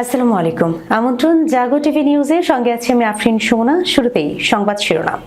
আসসালামু আলাইকুম। আমন্ত্রণ জাগো টিভি নিউজে। সঙ্গে আছে আমি আফরিন সুমনা। শুরুতেই সংবাদ শিরোনাম।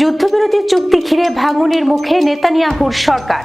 যুদ্ধবিরতি চুক্তি ঘিরে ভাঙনের মুখে নেতানিয়াহুর সরকার।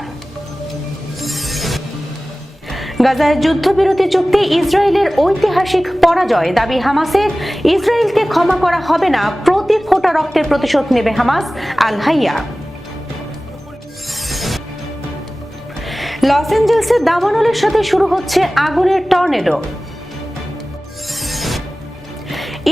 গাজায় যুদ্ধবিরতি চুক্তি ইসরায়েলের ঐতিহাসিক পরাজয় দাবি হামাসের ইসরায়েলকে ক্ষমা করা হবে না। প্রতি ফোঁটা রক্তের প্রতিশোধ নেবে হামাস আল লস অ্যাঞ্জেলসে দাবানলের সাথে শুরু হচ্ছে আগুনের টর্নেডো।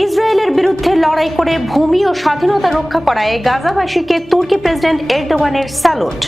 ইসরায়েলের বিরুদ্ধে লড়াই করে ভূমি ও স্বাধীনতা রক্ষা করায় গাজাবাসীকে তুর্কি প্রেসিডেন্ট এরদোগানের স্যালুট।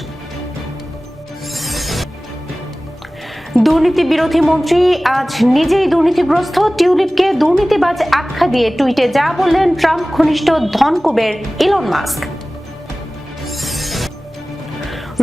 দুর্নীতি বিরোধী মন্ত্রী আজ নিজেই দুর্নীতিগ্রস্ত। টিউলিপকে দুর্নীতিবাজ আখ্যা দিয়ে টুইটে যা বললেন ট্রাম্প ঘনিষ্ঠ ধনকুবের ইলন মাস্ক।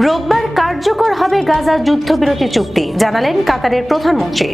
রোববার কার্যকর হবে গাজা যুদ্ধবিরতি চুক্তি, জানালেন কাতারের প্রধানমন্ত্রী।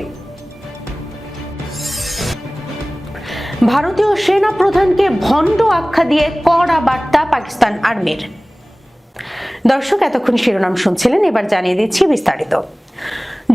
ভারতীয় সেনা প্রধানকে ভণ্ড আখ্যা দিয়ে কড়া বার্তা পাকিস্তান আর্মির। দর্শক, এতক্ষণ শিরোনাম শুনছিলেন, এবার জানিয়ে দিচ্ছি বিস্তারিত।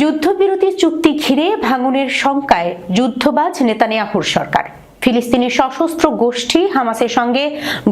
যুদ্ধবিরতি চুক্তি ঘিরে ভাঙনের শঙ্কায় যুদ্ধবাজ নেতানিয়াহুর সরকার। ফিলিস্তিনি সশস্ত্র গোষ্ঠী হামাসের সঙ্গে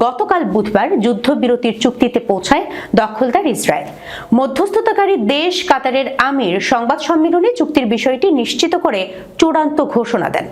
গতকাল বুধবার যুদ্ধবিরতির চুক্তিতে পৌঁছায় দখলদার ইসরায়েল। মধ্যস্থতাকারী দেশ কাতারের আমির সংবাদ সম্মেলনে চুক্তির বিষয়টি নিশ্চিত করে চূড়ান্ত ঘোষণা দেন।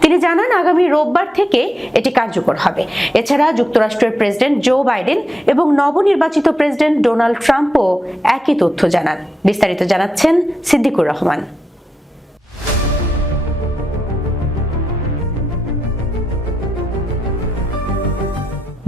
তিনি জানান, আগামী রোববার থেকে এটি কার্যকর হবে। এছাড়া যুক্তরাষ্ট্রের প্রেসিডেন্ট জো বাইডেন এবং নবনির্বাচিত প্রেসিডেন্ট ডোনাল্ড ট্রাম্পও একই তথ্য জানান। বিস্তারিত জানাচ্ছেন সিদ্দিকুর রহমান।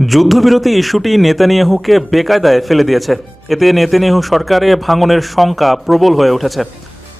যুদ্ধবিরতি ইস্যুটি নেতানিয়াহুকে বেকায়দায় ফেলে দিয়েছে। এতে নেতানিয়াহু সরকারে ভাঙনের শঙ্কা প্রবল হয়ে উঠেছে।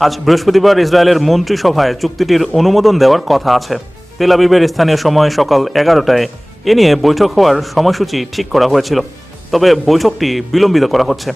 আজ বৃহস্পতিবার ইসরায়েলের মন্ত্রিসভায় চুক্তিটির অনুমোদন দেওয়ার কথা আছে। তেল আবিবের স্থানীয় সময় সকাল এগারোটায় এ নিয়ে বৈঠক হওয়ার সময়সূচি ঠিক করা হয়েছিল। তবে বৈঠকটি বিলম্বিত করা হচ্ছে।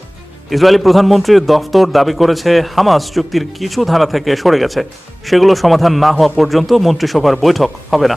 ইসরায়েলি প্রধানমন্ত্রীর দফতর দাবি করেছে, হামাস চুক্তির কিছু ধারা থেকে সরে গেছে। সেগুলো সমাধান না হওয়া পর্যন্ত মন্ত্রিসভার বৈঠক হবে না।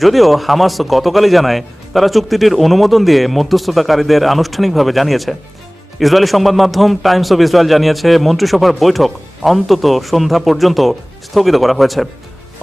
যদিও হামাস গতকালই জানায় তারা চুক্তিটির অনুমোদন দিয়ে মধ্যস্থতাকারীদের আনুষ্ঠানিকভাবে জানিয়েছে। ইসরায়েলি সংবাদ মাধ্যম টাইমস অফ ইসরায়েল জানিয়েছে, মন্ত্রিসভার বৈঠক অন্তত সন্ধ্যা পর্যন্ত স্থগিত করা হয়েছে।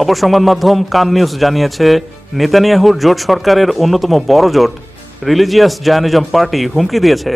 অপর সংবাদ মাধ্যম কান নিউজ জানিয়েছে, নেতানিয়াহুর জোট সরকারের অন্যতম বড় জোট, রিলিজিয়াস জায়নিজম পার্টি হুমকি দিয়েছে,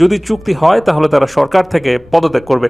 যদি চুক্তি হয় তাহলে তারা সরকার থেকে পদত্যাগ করবে।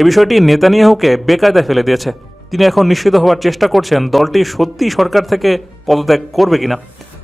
এ বিষয়টি নেতানিয়াহুকে বেকায়দায় ফেলে দিয়েছে। তিনি এখন নিশ্চিত হওয়ার চেষ্টা করছেন দলটি সত্যি সরকার থেকে পদত্যাগ করবে কিনা।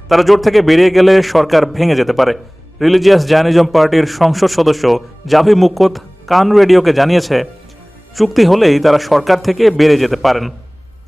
তারা জোট থেকে বেরিয়ে গেলে সরকার ভেঙে যেতে পারে। রিলিজিয়াস জায়নিজম পার্টির সংসদ সদস্য জাভি মুক্কত কান রেডিওকে জানিয়েছে, চুক্তি হলেই তারা সরকার থেকে বেরিয়ে যেতে পারেন।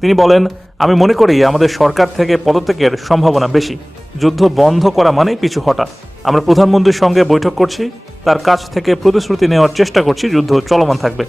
তিনি বলেন, আমি মনে করি আমাদের সরকার থেকে পদত্যাগের সম্ভাবনা বেশি। যুদ্ধ বন্ধ করা মানেই পিছু হটা। আমরা প্রধানমন্ত্রীর সঙ্গে বৈঠক করছি, তার কাছ থেকে প্রতিশ্রুতি নেওয়ার চেষ্টা করছি, যুদ্ধ চলমান থাকবে।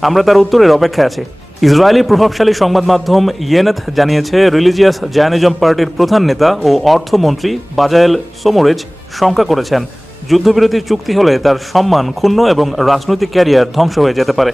আমরা তার উত্তরের অপেক্ষায় আছি। ইসরায়েলি প্রভাবশালী সংবাদ মাধ্যম ইয়েনেথ জানিয়েছে, রিলিজিয়াস জায়নিজম পার্টির প্রধান নেতা ও অর্থমন্ত্রী বাজায়েল সোমোরেজ শঙ্কা করেছেন যুদ্ধবিরতির চুক্তি হলে তার সম্মান ক্ষুণ্ণ এবং রাজনৈতিক ক্যারিয়ার ধ্বংস হয়ে যেতে পারে।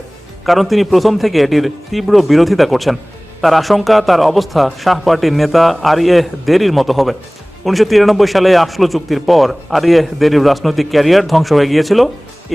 কারণ তিনি প্রথম থেকে এটির তীব্র বিরোধিতা করছেন। তার আশঙ্কা, তার অবস্থা, শাহ পার্টির নেতা আরিয়ে দেরির মতো হবে। উনিশশো তিরানব্বই সালে আসলো চুক্তির পর আরিয়ে দেরির রাজনৈতিক ক্যারিয়ার ধ্বংস হয়ে গিয়েছিল।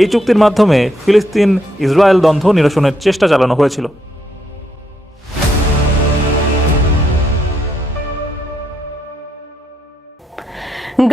এই চুক্তির মাধ্যমে ফিলিস্তিন ইসরায়েল দ্বন্দ্ব নিরসনের চেষ্টা চালানো হয়েছিল।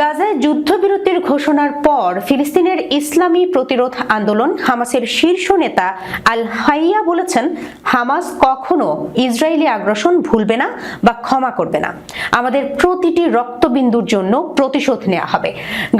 গাজায় যুদ্ধবিরতির ঘোষণার পর ফিলিস্তিনের ইসলামী প্রতিরোধ আন্দোলন হামাসের শীর্ষ নেতা আল হাইয়া বলেছেন, হামাস কখনো ইসরায়েলি আগ্রাসন ভুলবে না বা ক্ষমা করবে না। আমাদের প্রতিটি রক্তবিন্দুর জন্য প্রতিশোধ নেওয়া হবে।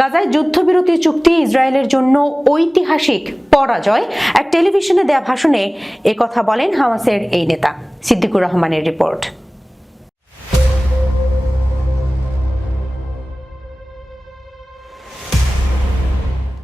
গাজায় যুদ্ধবিরতি চুক্তি ইসরায়েলের জন্য ঐতিহাসিক পরাজয়। এক টেলিভিশনে দেয়া ভাষণে কথা বলেন হামাসের এই নেতা। সিদ্দিকুর রহমানের রিপোর্ট।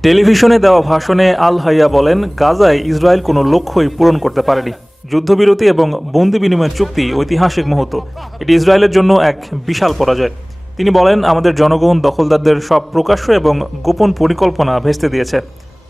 টেলিভিশনে দেওয়া ভাষণে আল হাইয়া বলেন, গাজায় ইসরায়েল কোনো লক্ষ্যই পূরণ করতে পারেনি। যুদ্ধবিরতি এবং বন্দি বিনিময় চুক্তি ঐতিহাসিক মুহূর্ত। এটি ইসরায়েলের জন্য এক বিশাল পরাজয়। তিনি বলেন, আমাদের জনগণ, দখলদারদের সব প্রকাশ্য এবং গোপন পরিকল্পনা ভেস্তে দিয়েছে।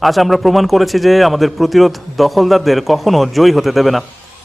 আজ আমরা প্রমাণ করেছি যে আমাদের প্রতিরোধ দখলদারদের কখনও জয়ী হতে দেবে না।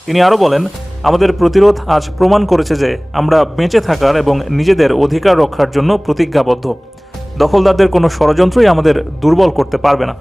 তিনি আরও বলেন, আমাদের প্রতিরোধ আজ প্রমাণ করেছে যে আমরা বেঁচে থাকার এবং নিজেদের অধিকার রক্ষার জন্য প্রতিজ্ঞাবদ্ধ। দখলদারদের কোনো ষড়যন্ত্রই আমাদের দুর্বল করতে পারবে না।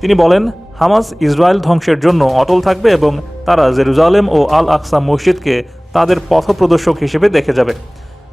তিনি বলেন, হামাস ইসরায়েল ধ্বংসের জন্য অটল থাকবে এবং তারা জেরুজালেম ও আল আকসা মসজিদকে তাদের পথপ্রদর্শক হিসেবে দেখে যাবে।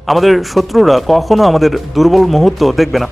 আমাদের শত্রুরা কখনও আমাদের দুর্বল মুহূর্ত দেখবে না।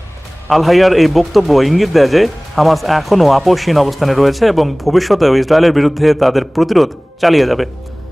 আল হাইয়ার এই বক্তব্য ইঙ্গিত দেয় যে, হামাস এখনও আপোষহীন অবস্থানে রয়েছে এবং ভবিষ্যতেও ইসরায়েলের বিরুদ্ধে তাদের প্রতিরোধ চালিয়ে যাবে।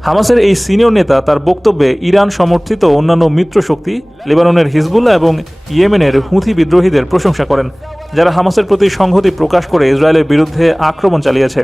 হামাসের এই সিনিয়র নেতা তার বক্তব্যে ইরান সমর্থিত অন্যান্য মিত্র শক্তি, লেবাননের হিজবুল্লাহ এবং ইয়েমেনের হুথি বিদ্রোহীদের প্রশংসা করেন, যারা হামাসের প্রতি সংহতি প্রকাশ করে ইসরায়েলের বিরুদ্ধে আক্রমণ চালিয়েছে।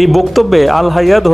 এই বক্তব্যে আল হাইয়া দু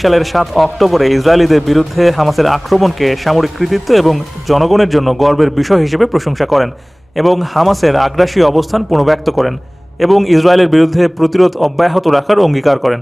সালের সাত অক্টোবরে ইসরায়েলিদের বিরুদ্ধে হামাসের আক্রমণকে সামরিক কৃতিত্ব এবং জনগণের জন্য গর্বের বিষয় হিসেবে প্রশংসা করেন এবং হামাসের আগ্রাসী অবস্থান পুনর্ব্যক্ত করেন এবং ইসরায়েলের বিরুদ্ধে প্রতিরোধ অব্যাহত রাখার অঙ্গীকার করেন।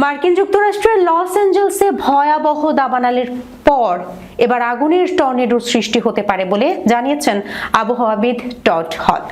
মার্কিন যুক্তরাষ্ট্রের লস অ্যাঞ্জেলসে ভয়াবহ দাবানালের পর এবার আগুনের টর্নেডোর সৃষ্টি হতে পারে বলে জানিয়েছেন আবহাওয়াবিদ টড হল।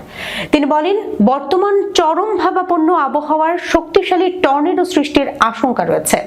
তিনি বলেন, বর্তমান চরম ভাবাপন্ন আবহাওয়ার শক্তিশালী টর্নেডো সৃষ্টির আশঙ্কা রয়েছে।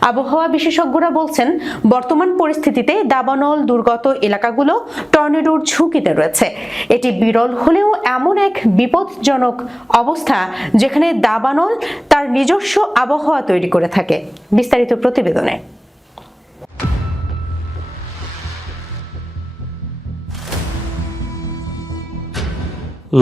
আবহাওয়া বিশেষজ্ঞরা বলছেন, বর্তমান পরিস্থিতিতে দাবানল, দুর্গত এলাকাগুলো টর্নেডোর ঝুঁকিতে রয়েছে। এটি বিরল হলেও এমন এক বিপদজনক অবস্থা যেখানে দাবানল তার নিজস্ব আবহাওয়া তৈরি করে থাকে। বিস্তারিত প্রতিবেদনে।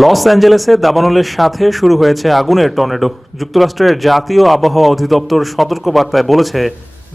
লস অ্যাঞ্জেলেসে দাবানলের সাথে শুরু হয়েছে আগুনের টর্নেডো। যুক্তরাষ্ট্রের জাতীয় আবহাওয়া অধিদপ্তর সতর্কবার্তায় বলেছে,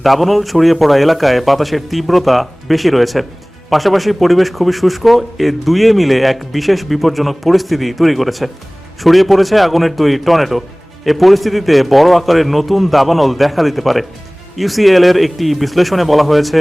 দাবানল ছড়িয়ে পড়া এলাকায় বাতাসের তীব্রতা বেশি রয়েছে। পাশাপাশি পরিবেশ খুবই শুষ্ক, এ দুইয়ে মিলে এক বিশেষ বিপজ্জনক পরিস্থিতি তৈরি করেছে। ছড়িয়ে পড়েছে আগুনের তৈরি টর্নেডো। এ পরিস্থিতিতে বড় আকারের নতুন দাবানল দেখা দিতে পারে। ইউসিএল এর একটি বিশ্লেষণে বলা হয়েছে,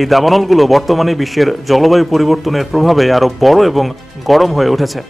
এই দাবানলগুলো বর্তমানে বিশ্বের জলবায়ু পরিবর্তনের প্রভাবে আরও বড় এবং গরম হয়ে উঠেছে।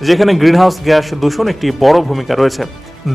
যেখানে গ্রিনহাউস গ্যাস দূষণ একটি বড় ভূমিকা রয়েছে।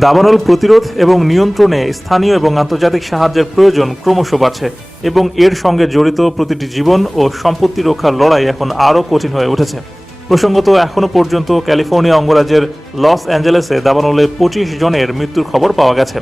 দাবানল প্রতিরোধ এবং নিয়ন্ত্রণে স্থানীয় এবং আন্তর্জাতিক সাহায্যের প্রয়োজন ক্রমশ বাড়ছে এবং এর সঙ্গে জড়িত প্রতিটি জীবন ও সম্পত্তি রক্ষার লড়াই এখন আরও কঠিন হয়ে উঠেছে। প্রসঙ্গত এখনও পর্যন্ত ক্যালিফোর্নিয়া অঙ্গরাজ্যের লস অ্যাঞ্জেলেসে দাবানলে পঁচিশ জনের মৃত্যুর খবর পাওয়া গেছে।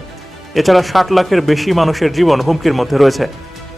এছাড়া ষাট লাখের বেশি মানুষের জীবন হুমকির মধ্যে রয়েছে।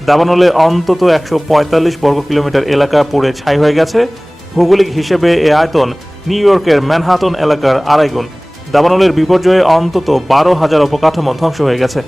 দাবানলে অন্তত একশো পঁয়তাল্লিশ বর্গ কিলোমিটার এলাকা পুড়ে ছাই হয়ে গেছে। ভৌগোলিক হিসেবে এ আয়তন নিউ ইয়র্কের ম্যানহাটন এলাকার আড়াই গুণ। দাবানলের বিপর্যয়ে অন্তত বারো হাজার অবকাঠামো ধ্বংস হয়ে গেছে।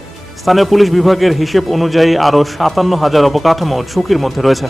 স্থানীয় পুলিশ বিভাগের হিসেব অনুযায়ী আরও সাতান্ন হাজার অবকাঠামো ঝুঁকির মধ্যে রয়েছে।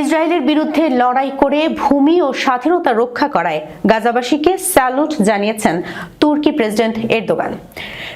ইসরায়েলের বিরুদ্ধে লড়াই করে ভূমি ও স্বাধীনতা রক্ষা করায় গাজাবাসীকে স্যালুট জানিয়েছেন তুর্কি প্রেসিডেন্ট এরদোগান।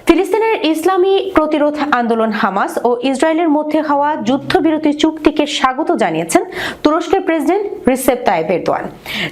ফিলিস্তিনের ইসলামী প্রতিরোধ আন্দোলন হামাস ও ইসরায়েলের মধ্যে হওয়া যুদ্ধবিরতি চুক্তিকে স্বাগত জানিয়েছেন তুরস্কের প্রেসিডেন্ট রিসেপ তাইব এরদোয়ান।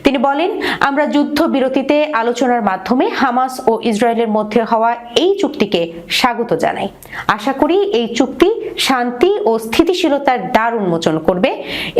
তিনি বলেন, আমরা যুদ্ধবিরতিতে আলোচনার মাধ্যমে হামাস ও ইসরায়েলের মধ্যে হওয়া এই চুক্তিকে স্বাগত জানাই। আশা করি এই চুক্তি শান্তি ও স্থিতিশীলতার দ্বার উন্মোচন করবে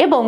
এবং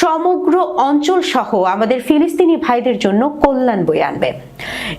সমগ্র অঞ্চল সহ আমাদের ফিলিস্তিনি ভাইদের জন্য কল্যাণ বয়ে আনবে।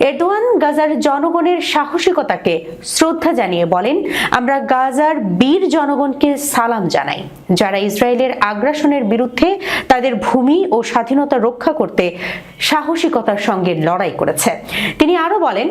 এরদোয়ান গাজার জনগণের সাহসিকতাকে শ্রদ্ধা জানিয়ে বলেন আমরা গাজার বীর জনগণকে সালাম জানাই। যারা ইসরায়েলের আগ্রাসনের বিরুদ্ধে তাদের ভূমি ও স্বাধীনতা রক্ষা করতে সাহসিকতার সঙ্গে লড়াই করেছে। তিনি আরও বলেন,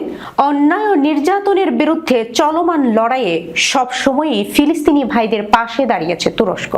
অন্যায় ও নির্যাতনের বিরুদ্ধে চলমান লড়াইয়ে সবসময়ই ফিলিস্তিনি ভাইদের পাশে দাঁড়িয়েছে তুরস্ক।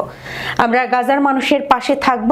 আমরা গাজার মানুষের পাশে থাকব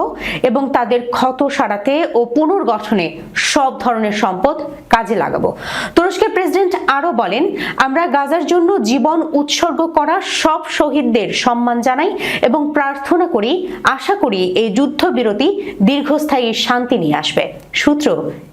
এবং তাদের ক্ষত সারাতে ও পুনর্গঠনে সব ধরনের সম্পদ কাজে লাগাবো। তুরস্কের প্রেসিডেন্ট আরও বলেন, আমরা গাজার জন্য জীবন উৎসর্গ করা সব শহীদদের সম্মান জানাই এবং প্রার্থনা করি, আশা করি এই যুদ্ধবিরতি দীর্ঘস্থায়ী শান্তি নিয়ে আসবে। সূত্র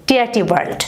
টিআরটি ওয়ার্ল্ড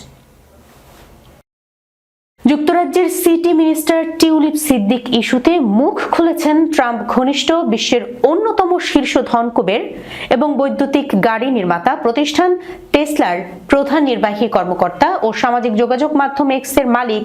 যুক্তরাজ্যের সিটি মিনিস্টার টিউলিপ সিদ্দিক ইস্যুতে মুখ খুলেছেন ট্রাম্প ঘনিষ্ঠ বিশ্বের অন্যতম শীর্ষ ধনকুবের এবং বৈদ্যুতিক গাড়ি নির্মাতা প্রতিষ্ঠান টেসলার প্রধান নির্বাহী কর্মকর্তা ও সামাজিক যোগাযোগ মাধ্যম এক্সের মালিক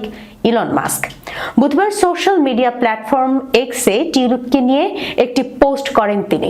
ইলন মাস্ক বুধবার সোশ্যাল মিডিয়া প্ল্যাটফর্ম এক্সে টিউলিপকে নিয়ে একটি পোস্ট করেন তিনি।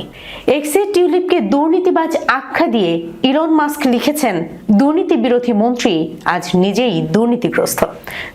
এক্সে টিউলিপকে দুর্নীতিবাজ আখ্যা দিয়ে ইলন মাস্ক লিখেছেন দুর্নীতি বিরোধী মন্ত্রী আজ নিজেই দুর্নীতিগ্রস্ত।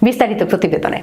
বিস্তারিত প্রতিবেদনে।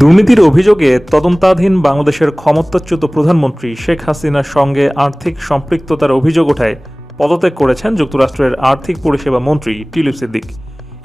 দুর্নীতির অভিযোগে তদন্তাধীন বাংলাদেশের ক্ষমতাচ্যুত প্রধানমন্ত্রী শেখ হাসিনার সঙ্গে আর্থিক সম্পৃক্ততার অভিযোগ ওঠায় পদত্যাগ করেছেন যুক্তরাষ্ট্রের আর্থিক পরিষেবা মন্ত্রী টিলিপ সিদ্দিক।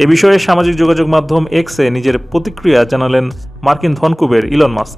এ বিষয়ে সামাজিক যোগাযোগ মাধ্যম এক্সে নিজের প্রতিক্রিয়া জানালেন মার্কিন ধনকুবের ইলন মাস্ক।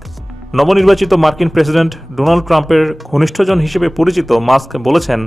নবনির্বাচিত মার্কিন প্রেসিডেন্ট ডোনাল্ড ট্রাম্পের ঘনিষ্ঠজন হিসেবে পরিচিত মাস্ক বলেছেন,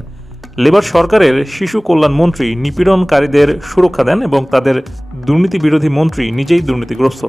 লেবার সরকারের শিশু কল্যাণ মন্ত্রী নিপীড়নকারীদের সুরক্ষা দেন এবং তাদের দুর্নীতি বিরোধী মন্ত্রী নিজেই দুর্নীতিগ্রস্ত।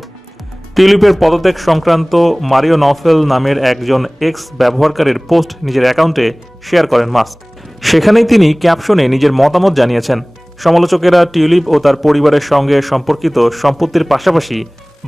টিউলিপের পদত্যাগ সংক্রান্ত মারিও নফেল নামের একজন এক্স ব্যবহারকারীর পোস্ট নিজের অ্যাকাউন্টে শেয়ার করেন মাস্ক। সেখানেই তিনি ক্যাপশনে নিজের মতামত জানিয়েছেন। সমালোচকেরা টিউলিপ ও তার পরিবারের সঙ্গে সম্পর্কিত সম্পত্তির পাশাপাশি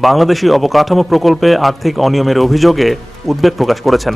বাংলাদেশি অবকাঠামো প্রকল্পে আর্থিক অনিয়মের অভিযোগে উদ্বেগ প্রকাশ করেছেন।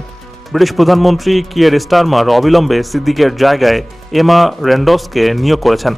ব্রিটিশ প্রধানমন্ত্রী কিয়ের স্টারমার অবিলম্বে সিদ্দিকের জায়গায় এমা র্যান্ডসকে নিয়োগ করেছেন।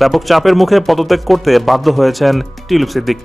ব্যাপক চাপের মুখে পদত্যাগ করতে বাধ্য হয়েছেন টিউলিপ সিদ্দিক।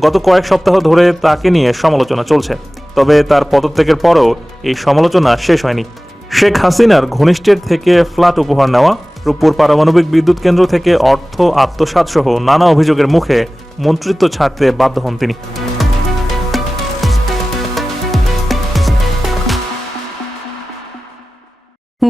গত কয়েক সপ্তাহ ধরে তাকে নিয়ে সমালোচনা চলছে। তবে তার পদত্যাগের পরও এই সমালোচনা শেষ হয়নি। শেখ হাসিনার ঘনিষ্ঠের থেকে ফ্ল্যাট উপহার নেওয়া, রূপপুর পারমাণবিক বিদ্যুৎ কেন্দ্র থেকে অর্থ, আত্মসাতসহ নানা অভিযোগের মুখে মন্ত্রিত্ব ছাড়তে বাধ্য হন তিনি।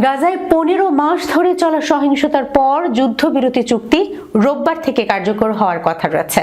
গাজায় পনেরো মাস ধরে চলা সহিংসতার পর যুদ্ধবিরতি চুক্তি রোববার থেকে কার্যকর হওয়ার কথা রয়েছে।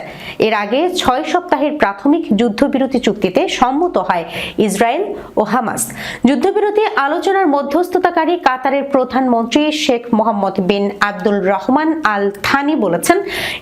এর আগে ছয় সপ্তাহের প্রাথমিক যুদ্ধবিরতি চুক্তিতে সম্মত হয় ইসরায়েল ও হামাস। যুদ্ধবিরতি আলোচনার মধ্যস্থতাকারী কাতারের প্রধানমন্ত্রী Sheikh Mohammed bin Abdul Rahman Al Thani বলেছেন,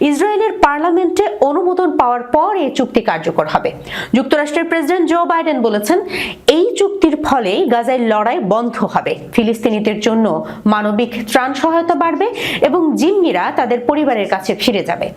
ইসরায়েলের পার্লামেন্টে অনুমোদন পাওয়ার পর এই চুক্তি কার্যকর হবে। যুক্তরাষ্ট্রের প্রেসিডেন্ট জো বাইডেন বলেছেন, এই চুক্তির ফলে গাজায় লড়াই বন্ধ হবে। ফিলিস্তিনিদের জন্য মানবিক ত্রাণ সহায়তা বাড়বে এবং জিম্মিরা তাদের পরিবারের কাছে ফিরে যাবে।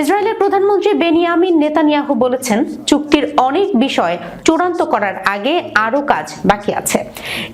ইসরায়েলের প্রধানমন্ত্রী বেনিয়ামিন নেতানিয়াহু বলেছেন, চুক্তির অনেক বিষয় চূড়ান্ত করার আগে আরও কাজ বাকি আছে।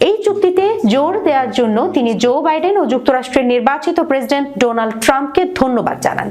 এই চুক্তিতে জোর দেওয়ার জন্য তিনি জো বাইডেন ও যুক্তরাষ্ট্রের নির্বাচিত প্রেসিডেন্ট ডোনাল্ড ট্রাম্পকে ধন্যবাদ জানান।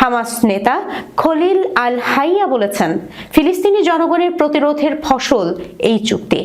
হামাস নেতা খলিল আল হাইয়া বলেছেন, ফিলিস্তিনি জনগণের প্রতিরোধের ফসল এই চুক্তি।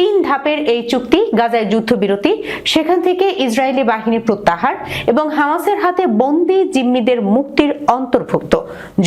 তিন ধাপের এই চুক্তি গাজায় যুদ্ধবিরতি, সেখান থেকে ইসরায়েলি বাহিনী প্রত্যাহার এবং হামাসের হাতে বন্দি জিম্মিদের মুক্তির অন্তর্ভুক্ত।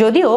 যদিও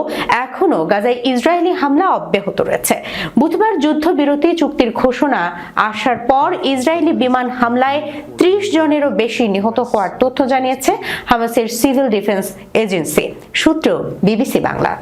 এখনও গাজায় ইসরায়েলি হামলা অব্যাহত রয়েছে। বুধবার যুদ্ধবিরতি চুক্তির ঘোষণা আসার পর ইসরায়েলি বিমান হামলায় ত্রিশ জনেরও বেশি নিহত হওয়ার তথ্য জানিয়েছে হামাসের সিভিল ডিফেন্স এজেন্সি। সূত্র বিবিসি বাংলা।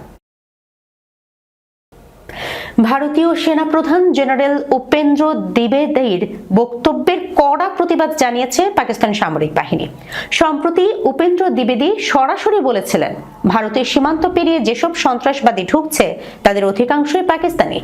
ভারতীয় সেনাপ্রধান জেনারেল উপেন্দ্র দ্বিবেদীর বক্তব্যের কড়া প্রতিবাদ জানিয়েছে পাকিস্তান সামরিক বাহিনী। সম্প্রতি উপেন্দ্র দ্বিবেদী সরাসরি বলেছিলেন, ভারতের সীমান্ত পেরিয়ে যেসব সন্ত্রাসবাদী ঢুকছে, তাদের অধিকাংশই পাকিস্তানি।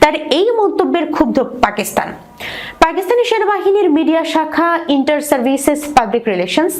তার এই মন্তব্যের ক্ষুব্ধ পাকিস্তান। পাকিস্তানি সেনাবাহিনীর মিডিয়া শাখা inter services public relations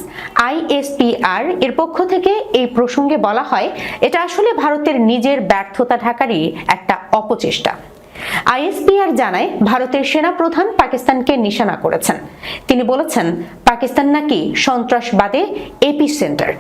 ISPR এর পক্ষ থেকে এই প্রসঙ্গে বলা হয়, এটা আসলে ভারতের নিজের ব্যর্থতা ঢাকারই একটা অপচেষ্টা। আইএসপিআর জানায়, ভারতের সেনা প্রধান পাকিস্তানকে নিশানা করেছেন। তিনি বলেছেন, পাকিস্তান নাকি সন্ত্রাসবাদে এপি সেন্টার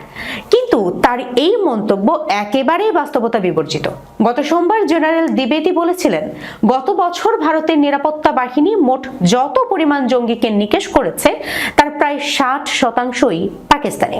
কিন্তু তার এই মন্তব্য একেবারেই বাস্তবতা বিবর্জিত। গত সোমবার জেনারেল দ্বিবেদী বলেছিলেন, গত বছর ভারতের নিরাপত্তা বাহিনী মোট যত পরিমাণ জঙ্গিকে নিকেশ করেছে, তার প্রায় ষাট শতাংশই পাকিস্তানি।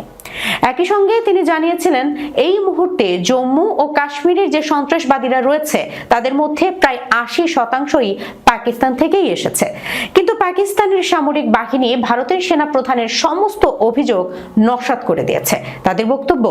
একই সঙ্গে তিনি জানিয়েছিলেন, এই মুহূর্তে জম্মু ও কাশ্মীরের যে সন্ত্রাসবাদীরা রয়েছে, তাদের মধ্যে প্রায় আশি শতাংশই পাকিস্তান থেকেই এসেছে। কিন্তু পাকিস্তানের সামরিক বাহিনী ভারতের সেনা প্রধানের সমস্ত অভিযোগ নস্যাৎ করে দিয়েছে। তাদের বক্তব্য,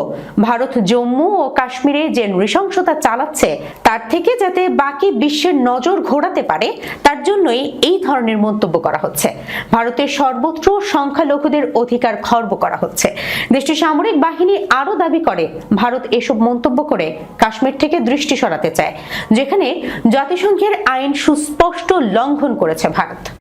ভারত জম্মু ও কাশ্মীরে যে নৃশংসতা চালাচ্ছে, তার থেকে যাতে বাকি বিশ্বের নজর ঘোরাতে পারে, তার জন্যই এই ধরনের মন্তব্য করা হচ্ছে। ভারতের সর্বত্র সংখ্যালঘুদের অধিকার খর্ব করা হচ্ছে। দেশটির সামরিক বাহিনী আরও দাবি করে, ভারত এসব মন্তব্য করে কাশ্মীর থেকে দৃষ্টি সরাতে চায়, যেখানে জাতিসংঘের আইন সুস্পষ্ট লঙ্ঘন করেছে ভারত।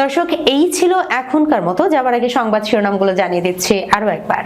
দর্শক, এই ছিল এখনকার মতো। যাবার আগে সংবাদ শিরোনামগুলো জানিয়ে দিচ্ছি আরও একবার।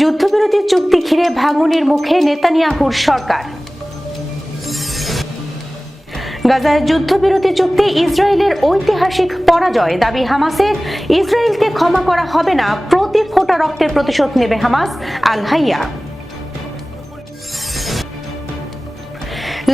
যুদ্ধবিরতি চুক্তি ঘিরে ভাঙনের মুখে নেতানিয়াহুর সরকার। গাজায় যুদ্ধবিরতি চুক্তি ইসরায়েলের ঐতিহাসিক পরাজয় দাবি হামাসের ইসরায়েলকে ক্ষমা করা হবে না, প্রতি ফোঁটা রক্তের প্রতিশোধ নেবে হামাস আল হাইয়া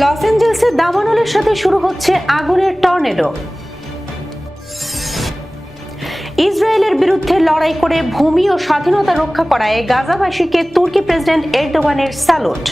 লস অ্যাঞ্জেলসে দাবানলের সাথে শুরু হচ্ছে আগুনের টর্নেডো। ইসরায়েলের বিরুদ্ধে লড়াই করে ভূমি ও স্বাধীনতা রক্ষা করায় গাজাবাসীকে তুর্কি প্রেসিডেন্ট এরদোগানের স্যালুট।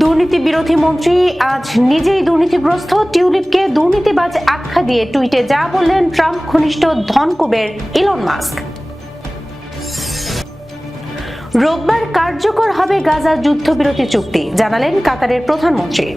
দুর্নীতি বিরোধী মন্ত্রী আজ নিজেই দুর্নীতিগ্রস্ত। টিউলিপকে দুর্নীতিবাজ আখ্যা দিয়ে টুইটে যা বললেন ট্রাম্প ঘনিষ্ঠ ধনকুবের ইলন মাস্ক। রোববার কার্যকর হবে গাজা যুদ্ধবিরতি চুক্তি, জানালেন কাতারের প্রধানমন্ত্রী।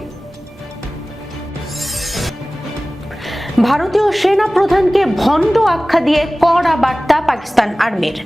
ভারতীয় সেনা প্রধানকে ভণ্ড আখ্যা দিয়ে কড়া বার্তা পাকিস্তান আর্মির।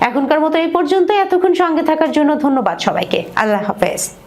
এখনকার মতো এই পর্যন্ত এতক্ষণ সঙ্গে থাকার জন্য ধন্যবাদ সবাইকে। আল্লাহ হাফেজ।